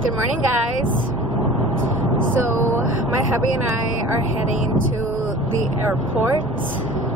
Good morning, guys. So, my hubby and I are heading to the airport.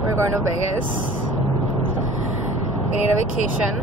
We're going to Vegas. We need a vacation.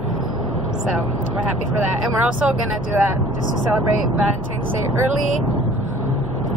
So, we're happy for that. And we're also to do that just to celebrate Valentine's Day early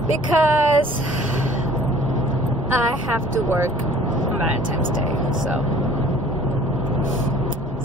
because I have to work on Valentine's Day. So,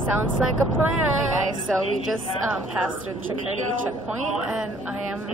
Sounds like a plan. Hey guys, so we just um, passed through the security checkpoint and I am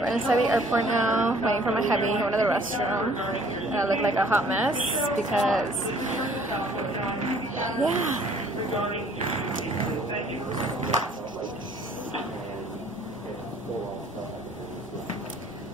right inside the airport now, waiting for my hubby, going to the restroom. I look like a hot mess because, yeah.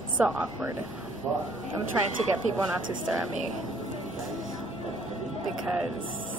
So awkward. I'm trying to get people not to stare at me because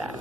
that.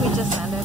We just landed.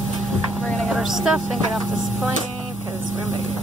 We're gonna get our stuff and get off this plane because we're making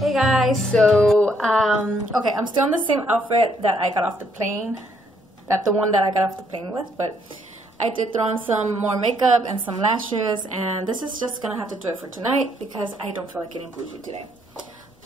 Hey guys, so um, okay, I'm still in the same outfit that I got off the plane. That the one that I got off the plane with, but I did throw on some more makeup and some lashes, and this is just gonna have to do it for tonight because I don't feel like getting bougie today.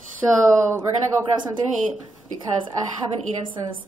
So we're gonna go grab something to eat because I haven't eaten since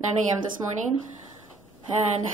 9 a.m. this morning, and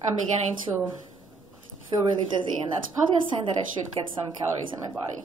I'm beginning to feel really dizzy, and that's probably a sign that I should get some calories in my body.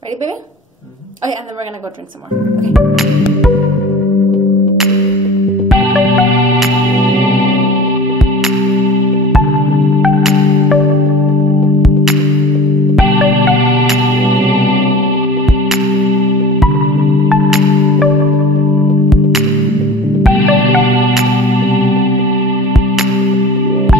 Ready, baby? Mm-hmm. Oh yeah, and then we're gonna go drink some more. Okay.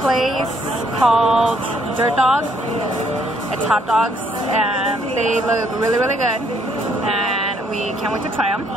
Place called Dirt Dog. It's hot dogs and they look really really good and we can't wait to try them.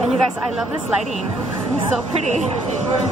And you guys, I love this lighting. It's so pretty.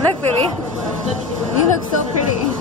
Look baby, you look so pretty.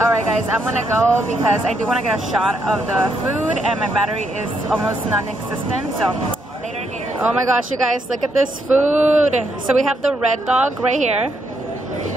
Alright guys, I'm gonna go because I do want to get a shot of the food and my battery is almost non-existent so later. Oh my gosh you guys, look at this food. So we have the red dog right here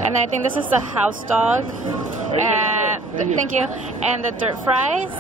and I think this is the house dog and uh, thank you and the dirt fries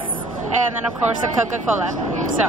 and then of course the Coca-Cola. So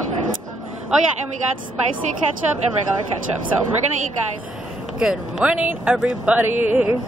oh yeah and we got spicy ketchup and regular ketchup so we're gonna eat guys. Good morning everybody.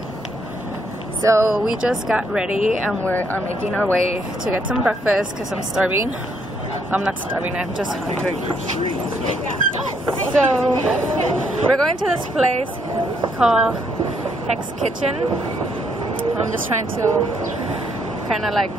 So we just got ready and we are making our way to get some breakfast because I'm starving. I'm not starving, I'm just hungry. So we're going to this place called Hexx Kitchen. I'm just trying to kind of like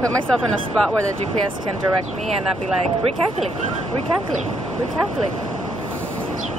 put myself in a spot where the GPS can direct me and not be like recalculate, recalculate, recalculate.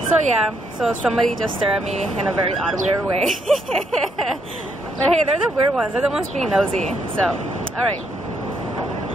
So yeah, so somebody just stared at me in a very odd, weird way. but hey, they're the weird ones. They're the ones being nosy. So, all right.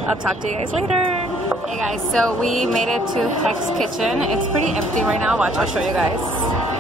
I'll talk to you guys later. Hey guys, so we made it to Hexx Kitchen. It's pretty empty right now. Watch, I'll show you guys.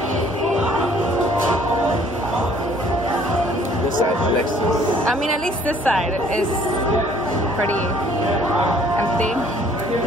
I mean, at least this side is pretty empty.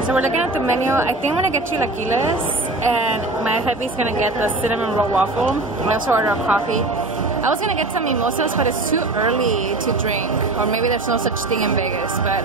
So we're looking at the menu. I think I'm gonna get chilaquiles, and my hubby's gonna get the cinnamon roll waffle. I also order a coffee. I was gonna get some mimosas, but it's too early to drink, or maybe there's no such thing in Vegas, but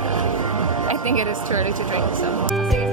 I think it is too early to drink. So.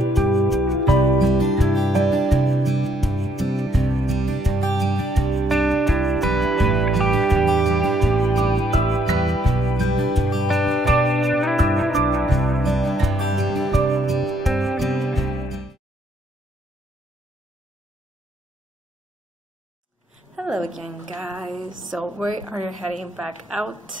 Hello again guys. So we are heading back out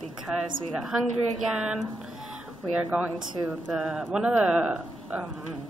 because we got hungry again. We are going to the one of the um,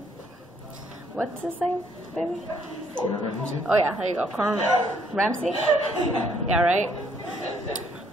what's his name, baby? Oh yeah, there you go. Gordon Ramsay? Yeah, right.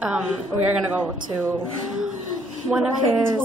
Um, we are gonna go to one of his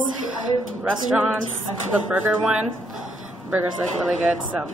restaurants, the burger one. Burgers look really good, so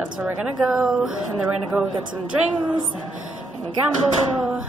that's where we're gonna go. And then we're gonna go get some drinks and gamble.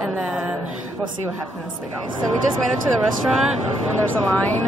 And then we'll see what happens go. So we just made it to the restaurant and there's a line.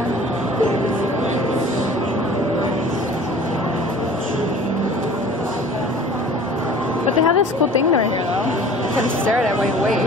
But they have this cool thing right here though. You can stare at it while you wait.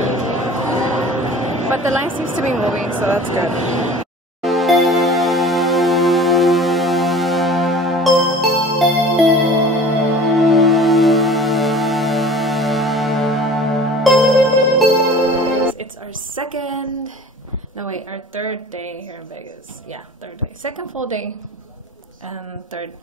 But the line seems to be moving, so that's good. Second, no wait, our third day here in Vegas. Yeah, third day. Second full day and third,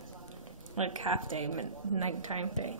like half day, nighttime day.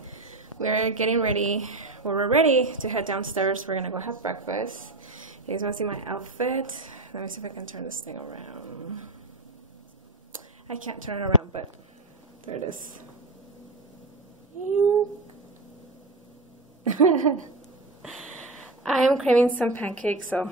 We're getting ready. Well, we're ready to head downstairs. We're gonna go have breakfast. You guys wanna see my outfit? Let me see if I can turn this thing around. I can't turn it around, but there it is. I am craving some pancakes, so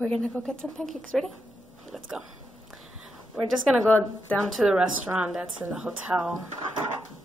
we're gonna go get some pancakes. Ready? Let's go. We're just gonna go down to the restaurant that's in the hotel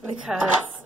because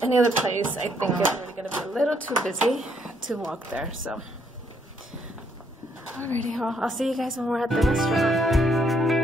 any other place I think is really gonna be a little too busy to walk there. So, alrighty, well, I'll see you guys when we're at the restaurant.